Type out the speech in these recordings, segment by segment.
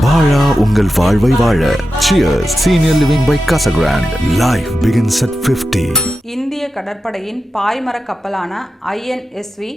வாழா உங்கள் வாழ்வை வாழ. Cheers senior living by Casagrand life begins at 50 இந்திய கடற்படையின் பாய்மர கப்பலான ஐஎன்எஸ்வி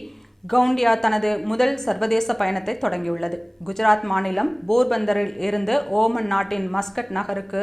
கவுண்டியா தனது முதல் சர்வதேச பயணத்தை தொடங்கியுள்ளது. குஜராத் மாநிலம் போர்பந்தரில் இருந்து ஓமன் நாட்டின் மஸ்கட் நகருக்கு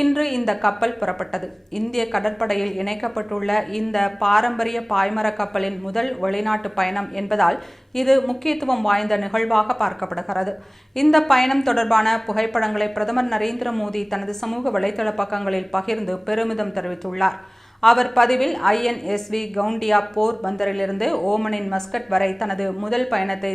இன்று இந்த கப்பல் புறப்பட்டது. இந்திய கடற்படையில் இணைக்கப்பட்டுள்ள இந்த பாரம்பரிய பாய்மர கப்பலின் முதல் வெளிநாட்டு பயணம் என்பதால் இது முக்கியத்துவம் வாய்ந்த நிகழ்வாக பார்க்கப்படுகிறது. இந்த பயணம் தொடர்பான புகைப்படங்களை பிரதமர் நரேந்திர மோடி தனது சமூக வலைதள பக்கங்களில் பகிர்ந்து பெருமிதம் தெரிவித்துள்ளார். அவர் பதிவில் ஐஎன்எஸ்வி கவுண்டியா போர் பந்தரிலிருந்து ஓமனின் மஸ்கட் வரை தனது முதல் பயணத்தை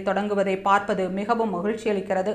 தொடங்குவதை பார்ப்பது மிகவும் மகிழ்ச்சியளிக்கிறது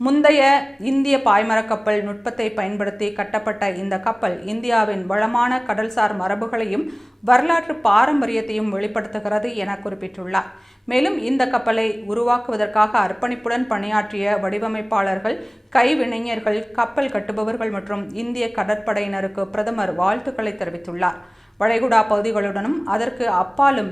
முந்தைய இந்திய பாய்மரக்கப்பல் நுட்பத்தை பயன்படுத்தி கட்டப்பட்ட இந்த கப்பல் இந்தியாவின் வளமான கடல்சார் மரபுகளையும் வரலாற்று பாரம்பரியத்தையும் வெளிப்படுத்துகிறது என குறிப்பிட்டுள்ளார். மேலும் இந்த கப்பலை உருவாக்குவதற்காக அர்ப்பணிப்புடன் பணியாற்றிய வடிவமைப்பாளர்கள் கைவினைஞர்கள் கப்பல் கட்டுபவர்கள் மற்றும் இந்திய கடற்படையினருக்கு பிரதமர் வாழ்த்துக்களை தெரிவித்துள்ளார். வளைகுடா பகுதிகளுடனும் அதற்கு அப்பாலும்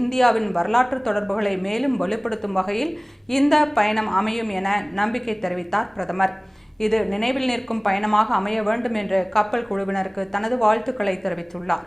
இந்தியாவின் வரலாற்று தொடர்புகளை மேலும் வலுப்படுத்தும் வகையில் இந்த பயணம் அமையும் என நம்பிக்கை தெரிவித்தார் பிரதமர். இது நினைவில் நிற்கும் பயணமாக அமைய வேண்டும் என்று கப்பல் குழுவினருக்கு தனது வாழ்த்துக்களை தெரிவித்துள்ளார்.